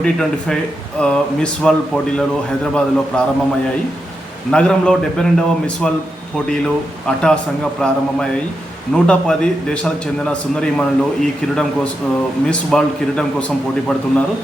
Twenty twenty five Miss World పోటీలు హైదరాబాద్లో ప్రారంభమయ్యాయి. నగరంలో డెబ్బై రెండవ మిస్ వరల్డ్ పోటీలు అట్టహాసంగా ప్రారంభమయ్యాయి. నూట పది దేశాలకు చెందిన సుందరీమణులు ఈ కిరీటం కోసం మిస్ వరల్డ్ కిరీటం కోసం పోటీ పడుతున్నారు.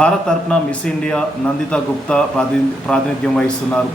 భారత్ తరపున మిస్ ఇండియా నందిత గుప్తా ప్రాతి ప్రాతినిధ్యం వహిస్తున్నారు.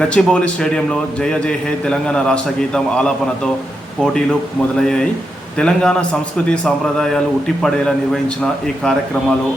గచ్చిబౌలి స్టేడియంలో జయ జయ హే తెలంగాణ రాష్ట్ర గీతం ఆలాపనతో పోటీలు మొదలయ్యాయి. తెలంగాణ సంస్కృతి సాంప్రదాయాలు ఉట్టిపడేలా నిర్వహించిన ఈ కార్యక్రమాలు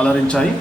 అలరించాయి.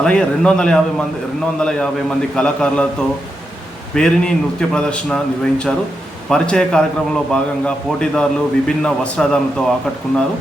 అలాగే రెండు వందల యాభై మంది రెండు వందల యాభై మంది కళాకారులతో పేరిని నృత్య ప్రదర్శన నిర్వహించారు. పరిచయ కార్యక్రమంలో భాగంగా పోటీదారులు విభిన్న వస్త్రధారణతో ఆకట్టుకున్నారు.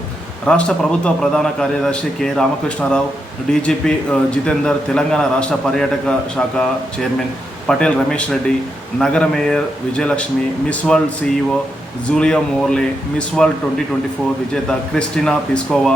రాష్ట్ర ప్రభుత్వ ప్రధాన కార్యదర్శి కె. రామకృష్ణారావు డీజీపీ జితేందర్ తెలంగాణ రాష్ట్ర పర్యాటక శాఖ చైర్మన్ పటేల్ రమేష్ రెడ్డి నగర mayor Vijayalakshmi Miss World CEO Julia Morley Miss World twenty twenty four విజేత క్రిస్టినా పిస్కోవా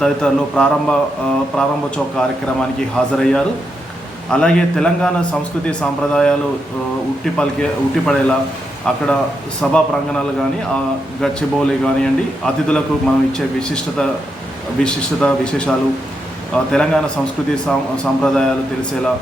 తదితరులు ప్రారంభ ప్రారంభోత్సవ కార్యక్రమానికి హాజరయ్యారు. అలాగే తెలంగాణ సంస్కృతి సాంప్రదాయాలు ఉట్టి పలికే ఉట్టిపడేలా అక్కడ సభా ప్రాంగణాలు కానీ గచ్చిబౌలి కానివ్వండి అతిథులకు మనం ఇచ్చే విశిష్టత విశిష్టత విశేషాలు తెలంగాణ సంస్కృతి సాం సాంప్రదాయాలు తెలిసేలా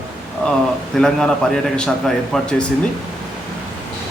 తెలంగాణ పర్యాటక శాఖ ఏర్పాటు చేసింది.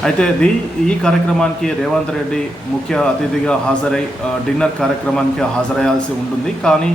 అయితే దీ ఈ కార్యక్రమానికి రేవంత్ రెడ్డి ముఖ్య అతిథిగా హాజరై డిన్నర్ కార్యక్రమానికి హాజరయ్యాల్సి ఉంటుంది. కానీ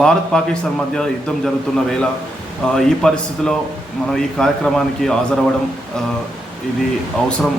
భారత్ పాకిస్తాన్ మధ్య యుద్ధం జరుగుతున్న వేళ ఈ పరిస్థితిలో మనం ఈ కార్యక్రమానికి హాజరవ్వడం ఇది అవసరం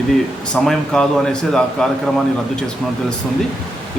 ఇది సమయం కాదు అనేసి ఆ కార్యక్రమాన్ని రద్దు చేసుకున్నట్టు తెలుస్తుంది.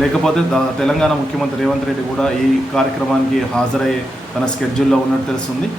లేకపోతే తెలంగాణ ముఖ్యమంత్రి రేవంత్ రెడ్డి కూడా ఈ కార్యక్రమానికి హాజరయ్యే తన స్కెడ్యూల్లో ఉన్నట్టు తెలుస్తుంది.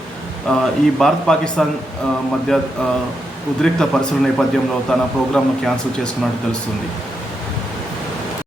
ఈ భారత్ పాకిస్తాన్ మధ్య ఉద్రిక్త పరిస్థితుల నేపథ్యంలో తన ప్రోగ్రామ్ను క్యాన్సిల్ చేసుకున్నట్టు తెలుస్తుంది.